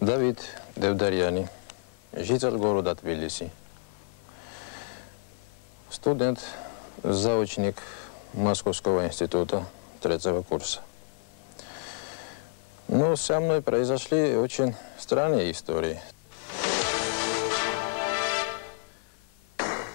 Давид Девдарьяни, житель города Тбилиси, студент, заочник Московского института третьего курса. Но со мной произошли очень странные истории.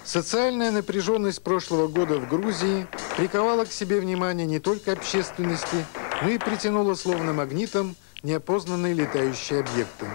Социальная напряженность прошлого года в Грузии приковала к себе внимание не только общественности, но и притянула словно магнитом неопознанные летающие объекты.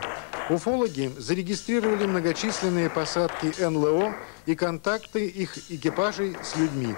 Уфологи зарегистрировали многочисленные посадки НЛО и контакты их экипажей с людьми.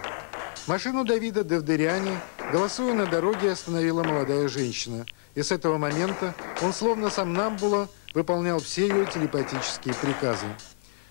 Машину Давида Девдериани, голосуя на дороге, остановила молодая женщина. И с этого момента он словно сам Намбула выполнял все ее телепатические приказы.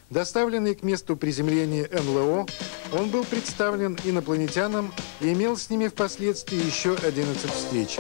Доставленный к месту приземления НЛО, он был представлен инопланетянам и имел с ними впоследствии еще 11 встреч.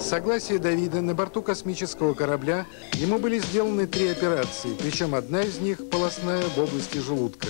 С согласия Давида на борту космического корабля ему были сделаны три операции, причем одна из них полостная в области желудка.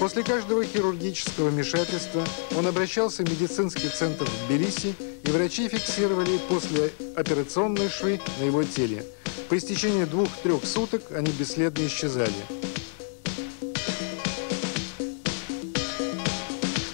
После каждого хирургического вмешательства он обращался в медицинский центр в Тбилиси, и врачи фиксировали послеоперационные швы на его теле. По истечении двух-трех суток они бесследно исчезали.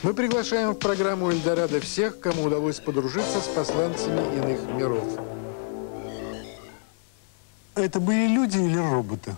Мы приглашаем в программу «Эльдорадо» всех, кому удалось подружиться с посланцами иных миров. Это были люди или роботы?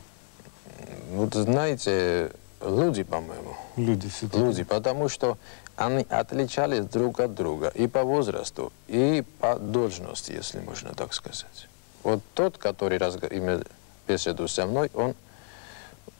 Вот знаете, люди, по-моему. Люди все-таки. Люди, потому что они отличались друг от друга и по возрасту, и по должности, если можно так сказать. Вот тот, который разго... имел беседу со мной, он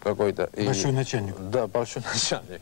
какой-то... Большой и... начальник. Да, большой начальник.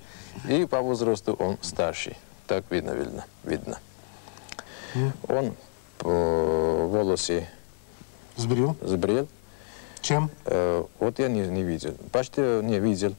И по возрасту он старший. Так видно, видно. видно. Mm. Он по волосы сбрил. сбрил. Чем? Э, вот я не, не видел. Почти не видел.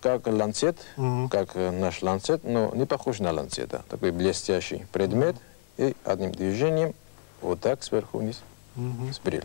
Как ланцет, mm как наш ланцет, но не похож на ланцета. Такой блестящий предмет. Mm И одним движением вот так сверху вниз mm сбрил.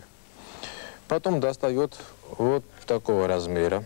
Потом достает вот такого размера,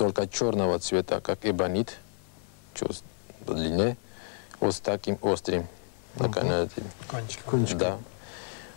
только черного цвета, как эбонит чуть длиннее, вот с таким острым наконечником. Кончик. Кончик. Да.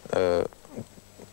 Э,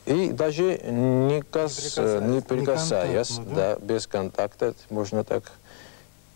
и даже не, кас... не прикасаясь, не да? да, без контакта, можно так,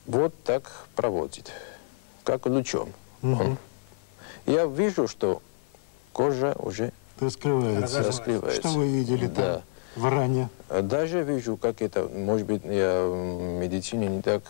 вот так проводить, как лучом. Угу. Я вижу, что кожа уже раскрывается. раскрывается. Что вы видели да. В ране? Даже вижу, как это, может быть, я в медицине не так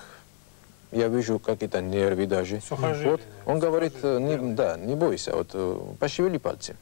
я вижу какие-то нервы даже. Сухожилия. Вот он говорит, не, да, не бойся, вот э, пошевели пальцы.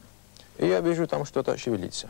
И я вижу, там что-то шевелится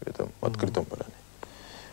в этом открытом ране.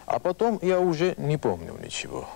А потом я уже не помню ничего.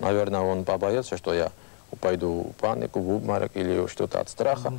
Наверное, он побоялся, что я пойду в панику, в обморок или что-то от страха.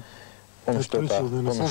Он что-то что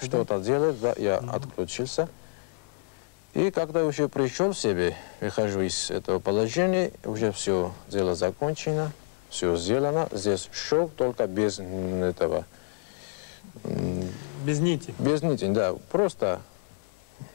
что да? делает, да, я отключился. И когда уже пришел в себе, выхожу из этого положения, уже все дело закончено все сделано. Здесь шов только без этого... Без нити? Без нити, да. Просто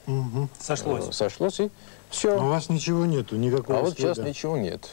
угу. сошлось. Сошлось и все. А у вас ничего нету, никакого А вот сейчас ничего нет.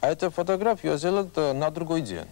А эту фотографию я сделал на другой день.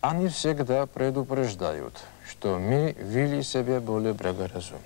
Они всегда предупреждают, что мы вели себя более благоразумно.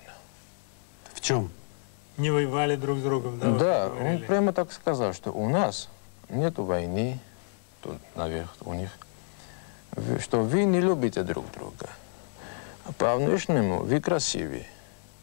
В чем? Не воевали друг с другом, да? Да, он прямо так сказал, что у нас нет войны, тут наверх у них, что вы не любите друг друга. По внешнему вы красивее,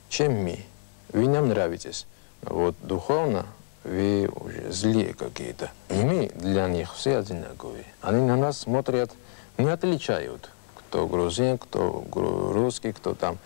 чем мы. Вы нам нравитесь. Вот духовно вы уже злые какие-то. Мы для них все одинаковые. Они на нас смотрят, не отличают, кто грузин, кто русский, кто там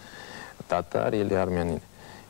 татар или армянин.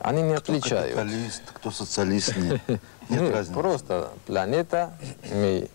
Они не кто отличают. Кто капиталист, кто социалист, нет, нет разницы. Просто планета, мы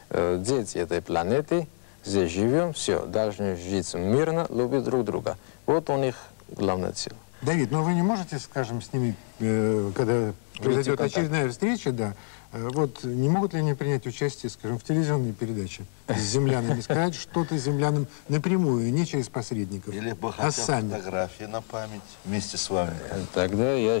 Э, дети этой планеты, здесь живем, все, должны жить мирно, любить друг друга. Вот у них главная цель. Давид, но ну вы не можете, скажем, с ними, э, когда произойдет очередная встреча, да, вот не могут ли они принять участие, скажем, в телевизионной передаче с землянами, сказать что-то землянам напрямую, не через посредников, Или бы а сами? фотографии на память вместе с вами. Тогда я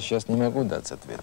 сейчас не могу дать ответ.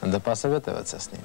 Надо посоветоваться с ними.